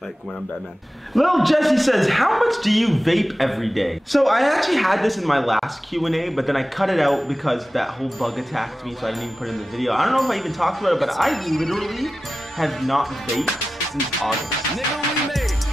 like when I'm Batman. Little Jesse says, how much do you vape every day? So I actually had this in my last Q&A, but then I cut it out because that whole bug attacked me, so I didn't even put it in the video. I don't know if I even talked about it, but I literally have not vaped since August. Nigga, we made it.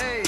Hey.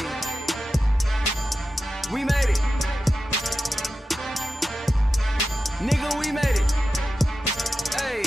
We made it. Nigga, we made it. Hey.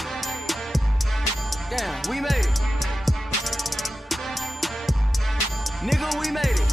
Damn, we made it. Nigga, we made it.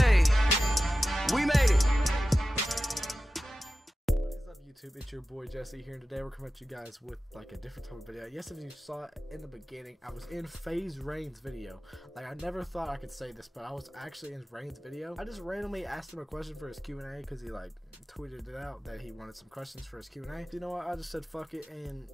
Hey, we made it. What is up YouTube? It's your boy Jesse here and today we're coming at you guys with like a different type of video. Yes, if you saw it in the beginning, I was in FaZe Rain's video. Like I never thought I could say this, but I was actually in Rain's video. I just randomly asked him a question for his Q&A because he like tweeted it out that he wanted some questions for his Q&A. You know what? I just said fuck it and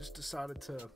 just decided to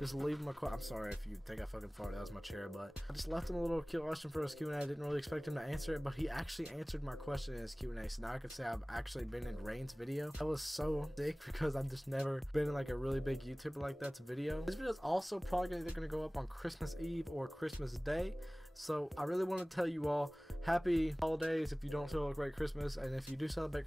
just leave him a question. I'm sorry if you think I fucking farted. That was my chair, but I just left him a little question for his Q&A. I didn't really expect him to answer it, but he actually answered my question in his Q&A. So now I can say I've actually been in Rain's video. I was so sick because I've just never been in like a really big YouTuber like that's video. This video is also probably either going to go up on Christmas Eve or Christmas Day. So I really want to tell you all happy holidays if you don't celebrate Christmas, and if you do celebrate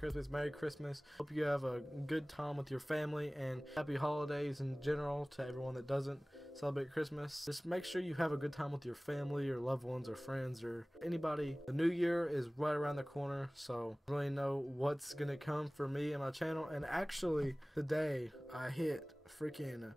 Christmas, Merry Christmas. Hope you have a good time with your family, and happy holidays in general to everyone that doesn't celebrate Christmas. Just make sure you have a good time with your family or loved ones or friends or anybody. The new year is right around the corner, so really know what's gonna come for me and my channel. And actually, today I hit freaking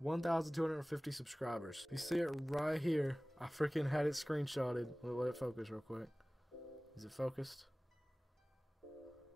1,250 subscribers. You see it right here. I freaking had it screenshotted. Let it focus real quick. Is it focused?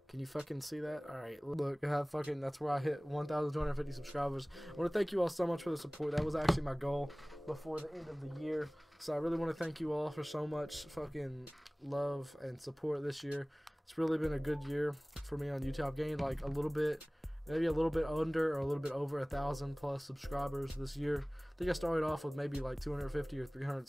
Can you fucking see that? Alright, look, I fucking, that's where I hit 1,250 subscribers. I want to thank you all so much for the support. That was actually my goal before the end of the year. So I really want to thank you all for so much fucking love and support this year. It's really been a good year for me on YouTube. I've gained like a little bit maybe a little bit under or a little bit over a thousand plus subscribers this year. I think I started off with maybe like 250 or 300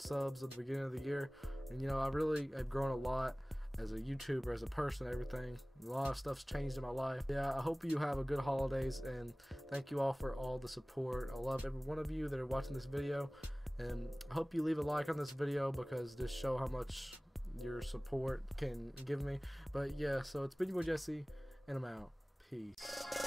subs at the beginning of the year, and you know I really have grown a lot as a YouTuber, as a person, everything. A lot of stuff's changed in my life. Yeah, I hope you have a good holidays, and thank you all for all the support. I love every one of you that are watching this video, and I hope you leave a like on this video because this show how much your support can give me. But yeah, so it's been your boy Jesse, and I'm out. Peace.